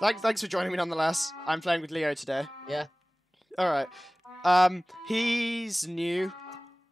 Thanks, thanks for joining me nonetheless. I'm playing with Leo today. Yeah. All right. Um, he's new.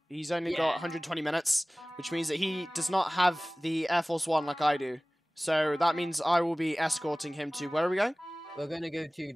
He's only got 120 minutes, which means that he does not have the Air Force One like I do. So that means I will be escorting him to where are we going? We're gonna go to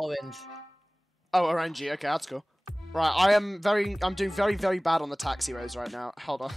Orenji. Oh, Orenji. Okay, that's cool. Right, I am very. I'm doing very, very bad on the taxi roads right now. Hold on.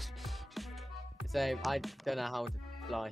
So I don't know how to fly.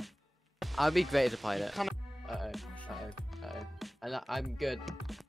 I'd be great as a pilot. Uh oh. Uh oh. Uh oh. And I- I'm good.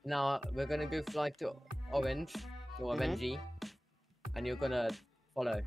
Now we're gonna go fly to Orenji, to Mhm. Orenji, and you're gonna follow.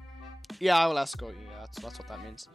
Yeah, I will escort you. Yeah, that's that's what that means.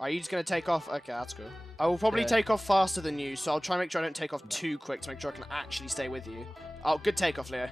Are you just gonna take off? Okay, that's good. I will probably Yeah. take off faster than you, so I'll try and make sure I don't take off too quick to make sure I can actually stay with you. Oh, good takeoff, Leo.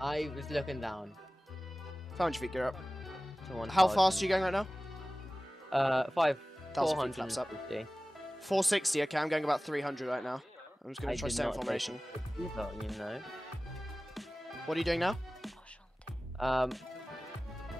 I was looking down. How much feet gear up? How fast are you going right now? Uh, five. Thousand feet flaps up. Hundred fifty. 460. Okay, I'm going about 300 right now. I'm just gonna I try did stay in not take formation. you know. What are you doing now? Um,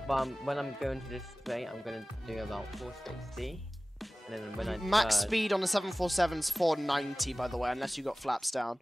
um, when I'm going to this straight, I'm gonna do about 460, and then when I Max turn, speed on the 747 is 490, by the way, unless you got flaps down.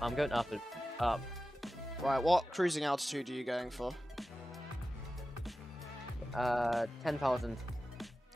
I'm going up and up. Right, what cruising altitude are you going for? Uh, 10,000,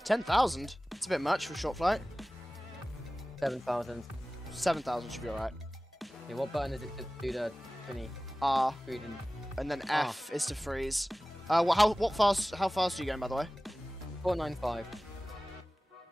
10,000? It's a bit much for a short flight. 7,000. 7,000 should be alright. Yeah, what button is it to do the thingy? R, Freedom. and then. F is to freeze. Uh, wh- how what fast? How fast are you going, by the way? 495.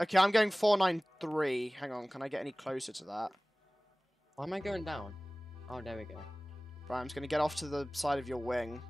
Okay, I'm going 493. Hang on, can I get any closer to that? Why am I going down? Oh, there we go. Right, I'm just gonna get off to the side of your wing.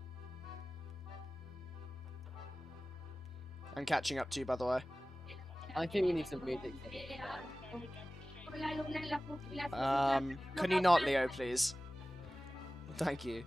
I'm catching up to you, by the way. I think we need some music. Um, can you not, Leo, please? Thank you.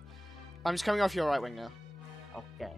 I'm just coming off your right wing now. Okay.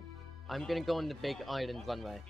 I'm gonna go on the big island runway.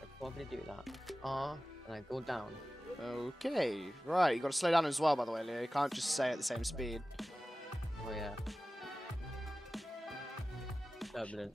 I'll probably do that. Ah, and I go down. Okay, right. You got to slow down as well, by the way, Leo. You can't just stay at the same speed. Oh yeah. Turbulent.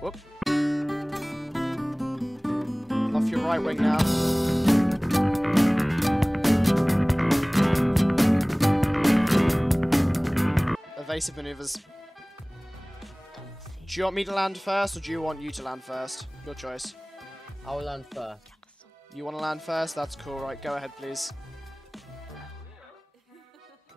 Whoop. Off your right wing now. Evasive maneuvers. Do you want me to land first, or do you want you to land first? Your choice. I'll land first. You want to land first? That's cool. Right, go ahead, please.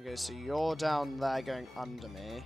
Okay, so you're down there going under me.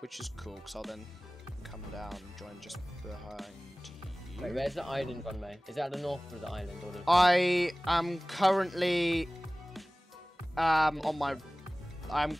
Which is cool, because I'll then come down and join just behind you. Wait, where's the island runway? Is that the north of the island or the? I am currently um on my I'm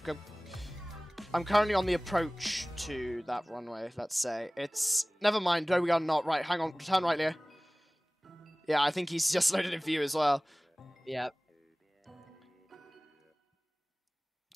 I'm currently on the approach to that runway, let's say. It's never mind, no we are not. Right, hang on, turn right Leo. Yeah, I think he's just loaded in view as well. Yeah.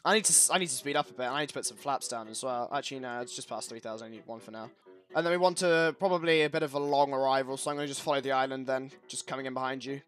I need to I need to speed up a bit. I need to put some flaps down as well. Actually, no, it's just past 3,000. I need one for now. And then we want to probably a bit of a long arrival, so I'm going to just follow the island then, just coming in behind you.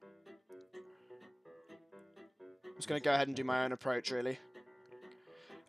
I'm just going to go ahead and do my own approach, really.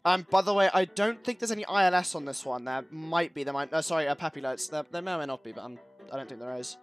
Um, by the way, I don't think there's any ILS on this one. There might be. There might. Uh, sorry, uh, PAPI lights. There, there may or may not be, but I'm, I don't think there is.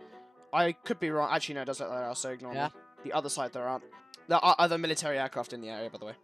I could be wrong. Actually, no, it does look like there are, so ignore Yeah. me. The other side, there aren't. There are other military aircraft in the area, by the way.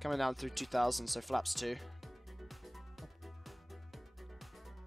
Coming down through 2000, so flaps 2.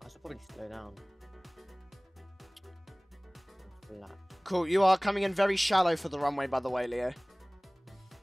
I should probably slow down. Cool, you are coming in very shallow for the runway, by the way, Leo.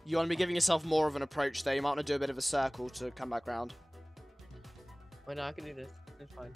You want to be giving yourself more of an approach there. You might want to do a bit of a circle to come back round. Wait, no, I can do this. It's fine.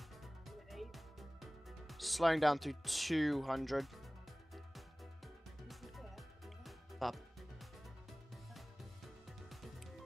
Slowing down to 200.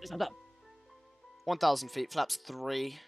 Just like that. 1,000 feet, flaps 3.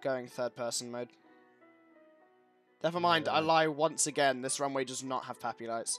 Going third person mode. Never mind, I lie once again. This runway does not have PAPI lights.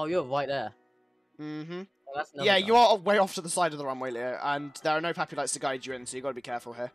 Oh, you're right there. Mm-hmm. Oh, Yeah, you are way off to the side of the runway, Leo, and there are no PAPI lights to guide you in, so you've got to be careful here.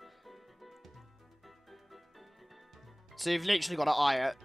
So you've literally got to eye it.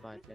Fine, yeah.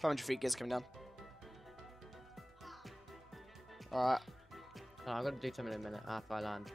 500 feet gears coming down. Alright, Oh, I'm gonna do something in a minute after I land.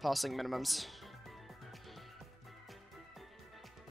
passing minimums.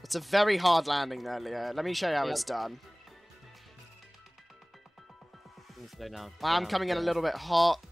It's a very hard landing there, Leo. Let me show you how Yep. it's done. Slow down. slow I'm down, coming in a little bit hot.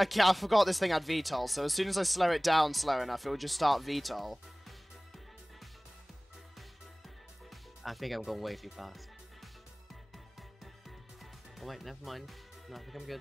Okay, I forgot this thing had VTOL, so as soon as I slow it down slow enough, it will just start VTOL. I think I'm going way too fast. Oh wait, never mind. No, I think I'm good.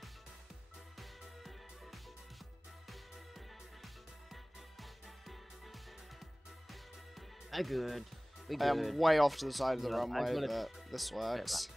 I good. We I am way off to the side of the No, runway, gonna- but this works.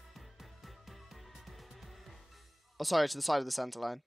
Oh, sorry, to the side of the center line.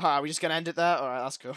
Alright, are we just gonna end it there? Alright, that's cool.